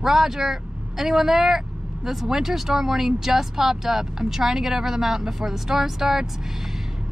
Roger, anyone there? This winter storm warning just popped up. I'm trying to get over the mountain before the storm starts.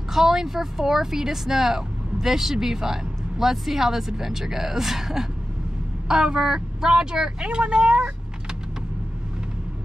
Calling for four feet of snow. This should be fun. Let's see how this adventure goes. over. Roger, anyone there?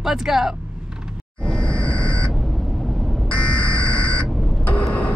Let's go.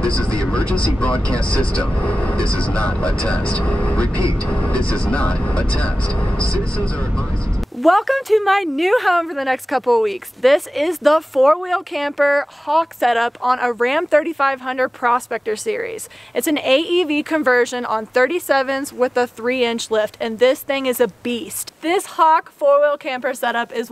This is the emergency broadcast system. This is not a test. Repeat, this is not a test. Citizens are advised. Welcome to my new home for the next couple of weeks. This is the four-wheel camper Hawk setup on a Ram 3500 Prospector series. It's an AEV conversion on 37s with a 3-inch lift, and this thing is a beast. This Hawk four-wheel camper setup is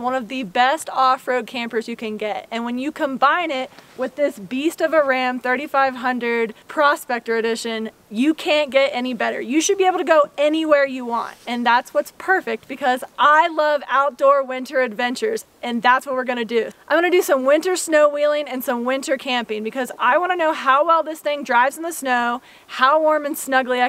one of the best off-road campers you can get, and when you combine it with this beast of a Ram 3500 Prospector Edition, you can't get any better. You should be able to go anywhere you want. And that's what's perfect because I love outdoor winter adventures and that's what we're gonna do. I'm gonna do some winter snow wheeling and some winter camping because I wanna know how well this thing drives in the snow, how warm and snuggly I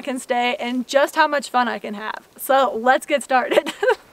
can stay, and just how much fun I can have. So let's get started.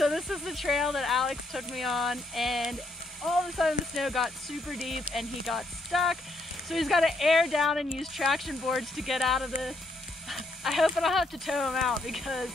So this is the trail that Alex took me on and all of a sudden the snow got super deep and he got stuck. So he's got to air down and use traction boards to get out of this. I hope I don't have to tow him out because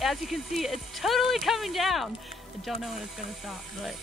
as you can see, it's totally coming down. I don't know when it's gonna stop, but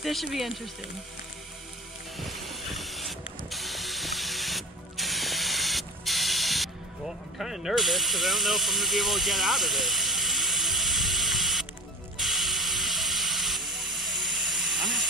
this should be interesting. Well, I'm kind of nervous because I don't know if I'm going to be able to get out of this.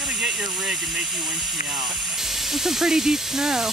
I'm just going to get your rig and make you winch me out. It's some pretty deep snow.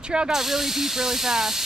Trail got really deep really fast.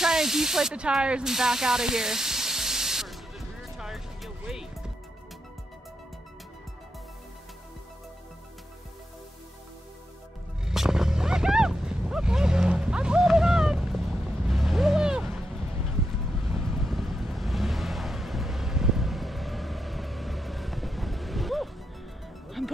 Trying to deflate the tires and back out of here. So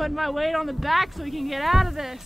putting my weight on the back so we can get out of this.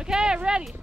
Okay, ready.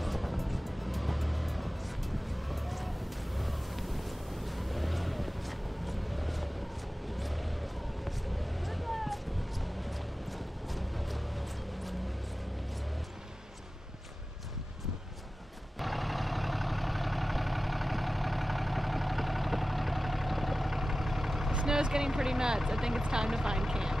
Snow's getting pretty nuts. I think it's time to find camp.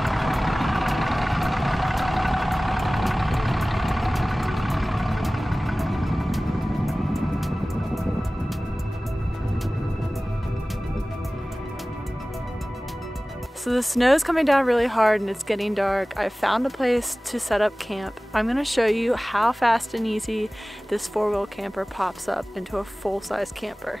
So the snow's coming down really hard and it's getting dark. I found a place to set up camp. I'm gonna show you how fast and easy this four-wheel camper pops up into a full-size camper.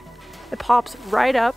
It pops right up.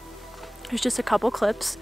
There's just a couple clips.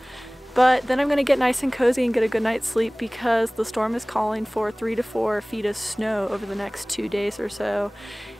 But then I'm gonna get nice and cozy and get a good night's sleep because the storm is calling for three to four feet of snow over the next two days or so.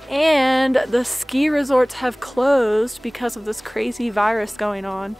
And the ski resorts have closed because of this crazy virus going on.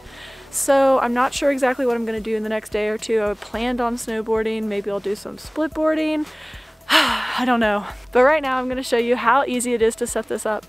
So I'm not sure exactly what I'm gonna do in the next day or two. I planned on snowboarding, maybe I'll do some split boarding. I don't know. But right now I'm gonna show you how easy it is to set this up.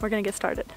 We're gonna get started.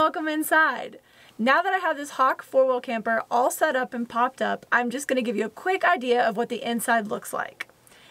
Welcome inside. Now that I have this Hawk four-wheel camper all set up and popped up, I'm just going to give you a quick idea of what the inside looks like.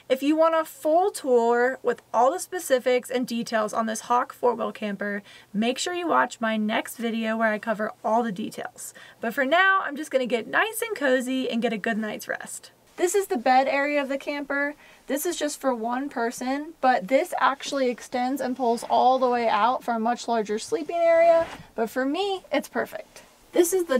If you want a full tour with all the specifics and details on this Hawk four-wheel camper, make sure you watch my next video where I cover all the details. But for now, I'm just going to get nice and cozy and get a good night's rest. This is the bed area of the camper. This is just for one person, but this actually extends and pulls all the way out for a much larger sleeping area. But for me, it's perfect. This is the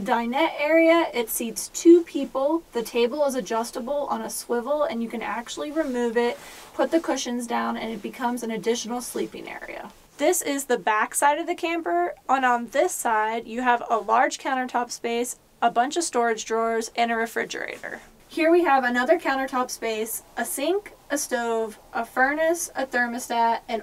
dinette area. It seats two people. The table is adjustable on a swivel and you can actually remove it, put the cushions down, and it becomes an additional sleeping area. This is the back side of the camper, and on this side you have a large countertop space, a bunch of storage drawers, and a refrigerator. Here we have another countertop space, a sink, a stove, a furnace, a thermostat, and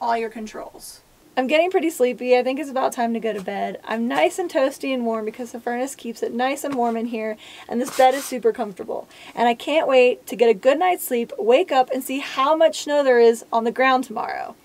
all your controls. I'm getting pretty sleepy. I think it's about time to go to bed. I'm nice and toasty and warm because the furnace keeps it nice and warm in here and this bed is super comfortable. And I can't wait to get a good night's sleep, wake up and see how much snow there is on the ground tomorrow.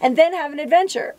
And then have an adventure.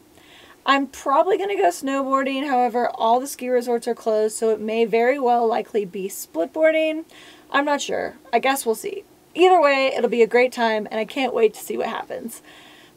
I'm probably going to go snowboarding, however, all the ski resorts are closed, so it may very well likely be splitboarding. I'm not sure. I guess we'll see. Either way, it'll be a great time, and I can't wait to see what happens.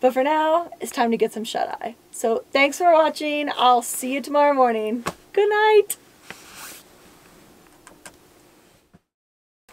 But for now, it's time to get some shut-eye. So thanks for watching. I'll see you tomorrow morning. Good night.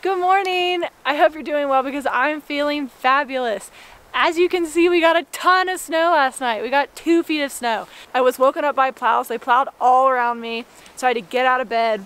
Good morning. I hope you're doing well because I'm feeling fabulous. As you can see, we got a ton of snow last night. We got two feet of snow. I was woken up by plows. They plowed all around me. So I had to get out of bed,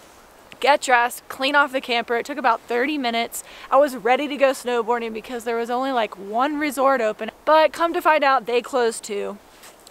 get dressed, clean off the camper. It took about 30 minutes. I was ready to go snowboarding because there was only like one resort open. But come to find out, they closed too.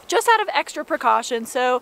Just out of extra precaution. So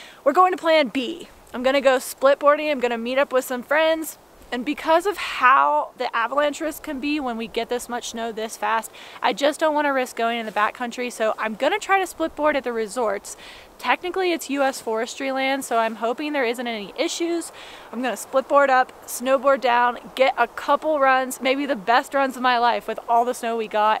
we're going to plan B. I'm gonna go split boarding. I'm gonna meet up with some friends, and because of how the avalanche risk can be when we get this much snow this fast, I just don't want to risk going in the backcountry. So I'm going to try to split board at the resorts. Technically it's US forestry land, so I'm hoping there isn't any issues. I'm gonna split board up, snowboard down, get a couple runs, maybe the best runs of my life with all the snow we got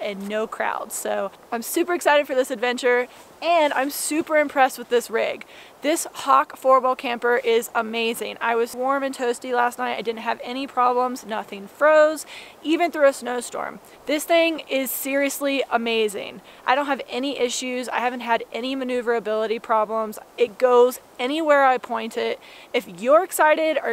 and no crowds. So I'm super excited for this adventure and I'm super impressed with this rig. This Hawk 4-wheel camper is amazing. I was warm and toasty last night. I didn't have any problems. Nothing froze, even through a snowstorm. This thing is seriously amazing. I don't have any issues. I haven't had any maneuverability problems. It goes anywhere I point it. If you're excited or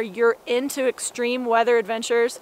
you're into extreme weather adventures,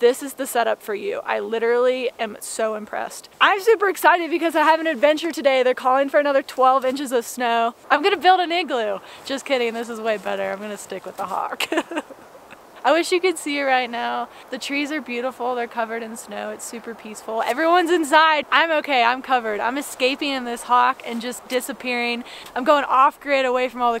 this is the setup for you. I literally am so impressed. I'm super excited because I have an adventure today. They're calling for another 12 inches of snow. I'm gonna build an igloo. Just kidding, this is way better. I'm gonna stick with the hawk. I wish you could see it right now. The trees are beautiful. They're covered in snow. It's super peaceful. Everyone's inside. I'm okay. I'm covered. I'm escaping in this hawk and just disappearing. I'm going off grid away from all the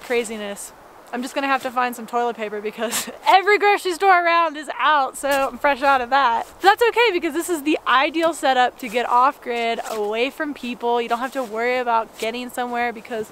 craziness. I'm just gonna have to find some toilet paper because every grocery store around is out, so I'm fresh out of that. But that's okay because this is the ideal setup to get off grid, away from people. You don't have to worry about getting somewhere because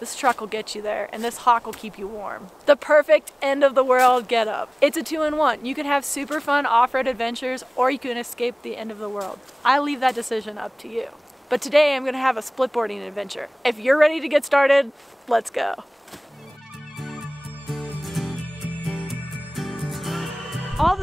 This truck will get you there, and this hawk will keep you warm. The perfect end of the world get up. It's a two in one. You can have super fun off-road adventures, or you can escape the end of the world. I leave that decision up to you. But today I'm gonna have a splitboarding adventure. If you're ready to get started, let's go.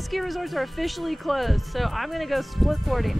The ski resorts are officially closed, so I'm gonna go splitboarding.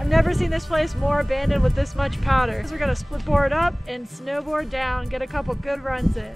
I've never seen this place more abandoned with this much powder. So we're gonna split board up and snowboard down, get a couple good runs in.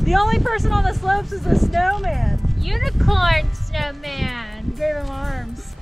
The only person on the slopes is the snowman. Unicorn snowman. Gave him arms.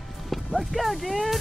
Let's go, dude.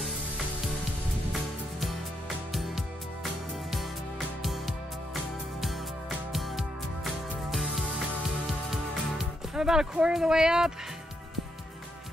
I'm about a quarter of the way up.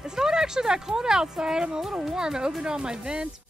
It's not actually that cold outside. I'm a little warm. I opened all my vents.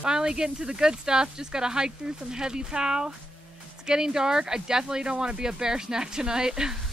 Finally getting to the good stuff. Just gotta hike through some heavy pow. It's getting dark. I definitely don't want to be a bear snack tonight.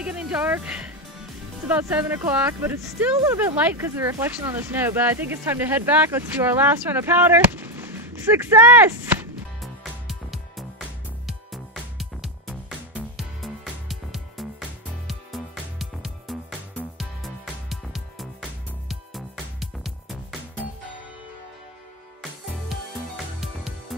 Definitely getting dark. It's about seven o'clock, but it's still a little bit light because of the reflection on the snow, but I think it's time to head back. Let's do our last run of powder. Success!